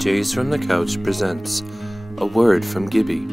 Jays from the Couch presents A Word from Gibby.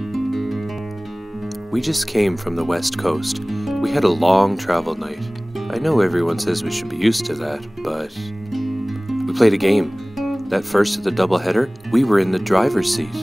We just came from the West Coast. We had a long travel night. I know everyone says we should be used to that, but. We played a game. That first of the doubleheader, we were in the driver's seat.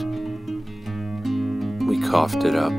We coughed it up.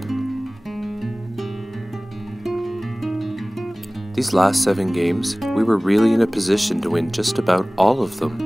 These last seven games, we were really in a position to win just about all of them.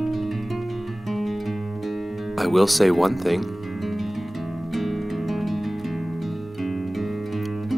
I will say one thing.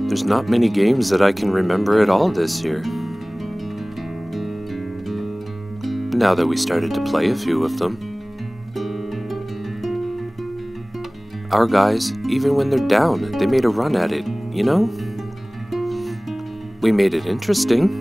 There's not many games that I can remember at all this year. Now that we started to play a few of them. Our guys, even when they're down, they made a run at it, you know? We made it interesting.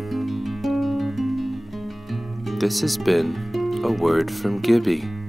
This has been a word from Gibby.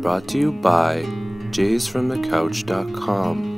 Brought to you by jaysfromthecouch.com.